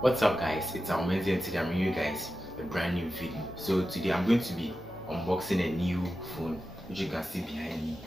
what's up guys? It's our Wednesday and today i'm bringing you guys a brand new video. So today i'm going to be unboxing a new phone which you can see behind me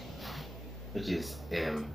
which is um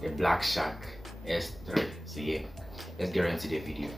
the black shark s3 so yeah let's get right into the video.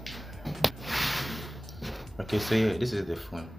Okay so yeah this is the phone.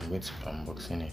I'm going to be unboxing it.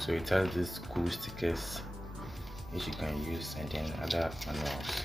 So it has these cool stickers which you can use and then other manuals.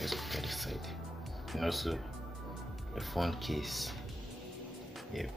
Let's look at side and also a phone case. Yep.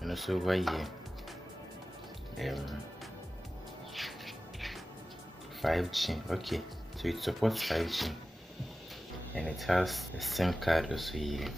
And also over here um 5g okay so it supports 5g and it has a sim card also here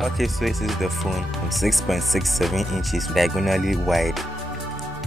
Okay, so this is the phone, 6.67 inches diagonally wide,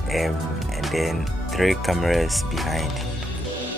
um, and then three cameras behind,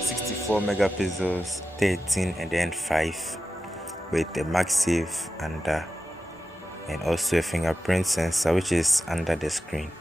64 megapixels, 13, and then 5 with the MagSafe under, and also a fingerprint sensor which is under the screen.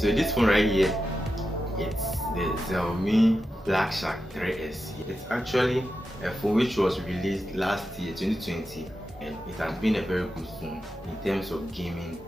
So this phone right here it's the xiaomi black shark 3s it's actually a phone which was released last year 2020 and it has been a very good phone in terms of gaming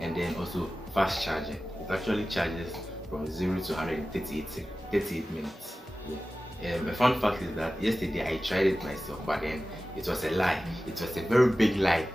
and then also fast charging it actually charges from 0 to 138 38 minutes yeah. Um, a fun fact is that yesterday I tried it myself, but then it was a lie. It was a very big lie.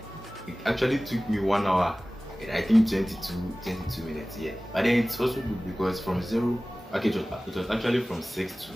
It actually took me one hour I think 22, 22 minutes, yeah. But then it's also good because from zero, okay, it was, it was actually from 6 to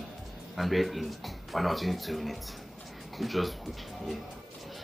100 in 1 hour 22 minutes, which was good, yeah.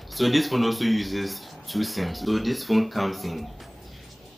So this phone also uses two SIMs. So this phone comes in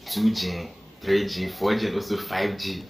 2G, 3G, 4G, and also 5G.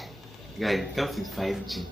Guys, it comes with 5G.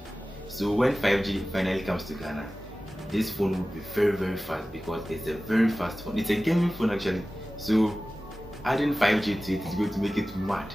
So when 5G finally comes to Ghana, this phone will be very very fast because it's a very fast phone. It's a gaming phone actually. So adding 5G to it is going to make it mad.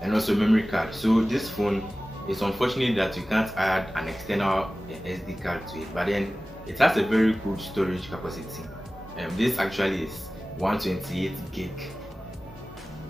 And also memory card. So this phone is unfortunate that you can't add an external SD card to it, but then it has a very good storage capacity. And um, this actually is 128 gig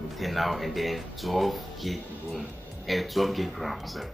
internal and then 12 gig room, and uh, 12 gig RAM. Sorry.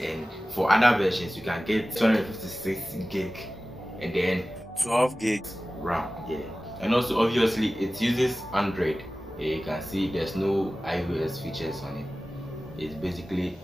And for other versions, you can get 256 gig and then 12 gig RAM. Yeah and also obviously it uses android. You can see there's no ios features on it. It's basically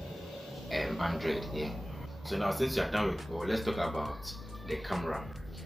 um, android yeah. So now since you're done with well let's talk about the camera.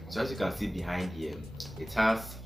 So as you can see behind here it has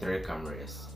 three cameras.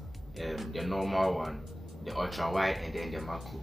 Um, the normal one the ultra wide and then the macro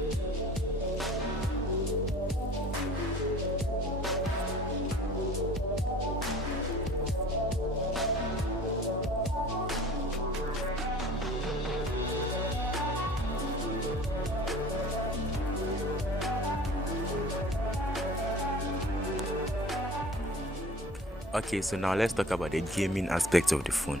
okay so now let's talk about the gaming aspect of the phone.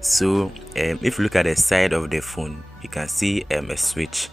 So um, if you look at the side of the phone you can see um, a switch.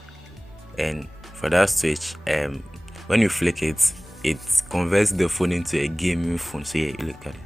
And for that switch um, when you flick it it converts the phone into a gaming phone. So yeah you look at it.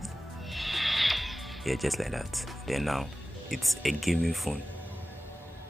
Yeah just like that. Then now it's a gaming phone.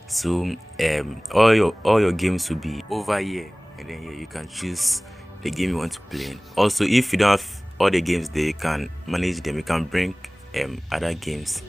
So um all your all your games will be over here. And then here you can choose the game you want to play in. also if you don't have all the games they can manage them you can bring um other games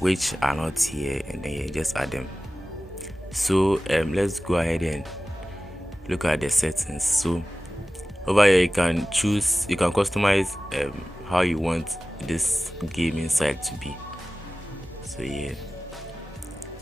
which are not here and then you just add them. So um let's go ahead and look at the settings. So over here you can choose you can customize um how you want this game inside to be. So yeah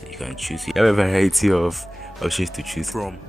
you can choose. You have a variety of options to choose from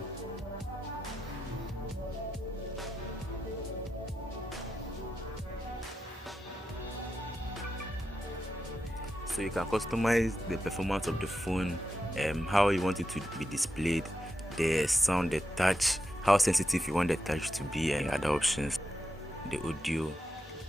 can customize the performance of the phone um, how you want it to be displayed the sound the touch how sensitive you want the touch to be and other options. The audio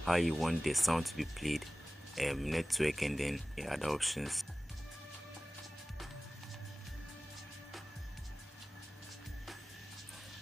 how you want the sound to be played um, network and then the other options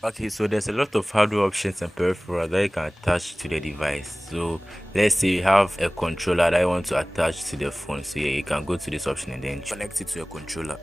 okay so there's a lot of hardware options and peripherals that you can attach to the device. So let's say you have a controller that you want to attach to the phone. So yeah you can go to this option and then connect it to your controller.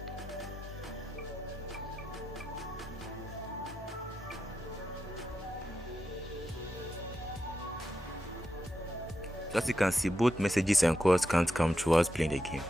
As you can see both messages and calls can't come through whilst playing the game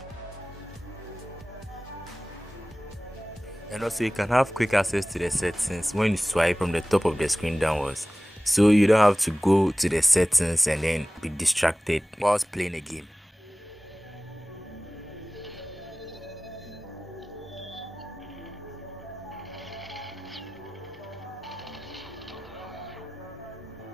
and also you can have quick access to the settings when you swipe from the top of the screen downwards. So you don't have to go to the settings and then be distracted whilst playing a game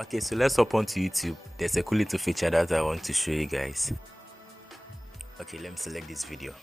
okay so let's hop on to youtube. There's a cool little feature that i want to show you guys. Okay let me select this video.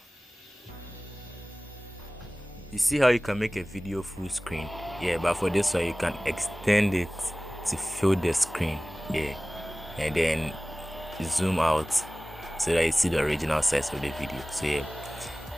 You see how you can make a video full screen? Yeah but for this one you can extend it to fill the screen. Yeah and then zoom out so that you see the original size of the video. So yeah.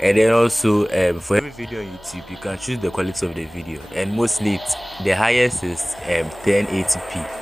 And then also um, for every video on youtube you can choose the quality of the video. And mostly the highest is um, 1080p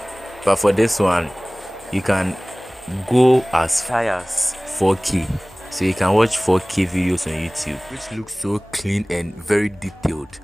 but for this one you can go as high as 4k so you can watch 4k videos on youtube which looks so clean and very detailed.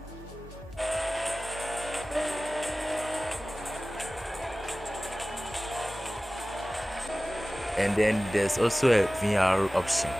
And then there's also a VR option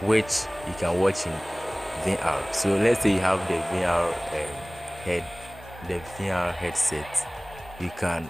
which you can watch in VR so let's say you have the VR um, head the VR headset. You can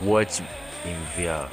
watch in yeah.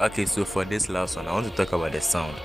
okay so for this last one i want to talk about the sound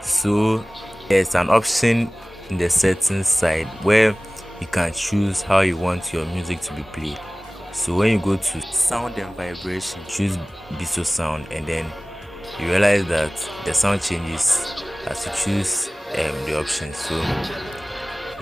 so there's an option in the settings side where you can choose how you want your music to be played. So when you go to sound and vibration choose biso sound and then you realize that the sound changes as you choose um, the option. So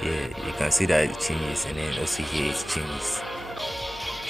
yeah you can see that it changes and then also here it changes.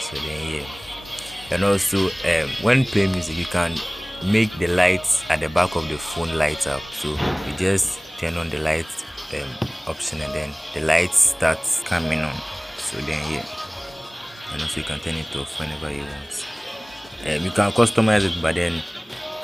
So then yeah. And also um, when playing music you can make the lights at the back of the phone light up. So you just turn on the light um, option and then the lights starts coming on so then yeah and also you can turn it off whenever you want um, you can customize it but then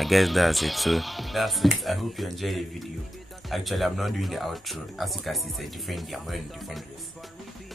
I guess that's it. So that's it. I hope you enjoyed the video. Actually, I'm not doing the outro. As you can see, it's a different day. I'm wearing a different dress.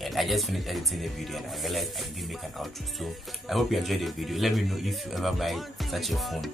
And I just finished editing the video and I realized I didn't make an outro. So I hope you enjoyed the video. Let me know if you ever buy such a phone.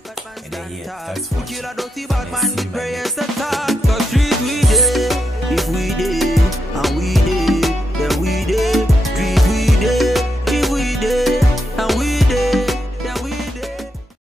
And then yeah, thanks for watching. And If we did, and we did, then we did.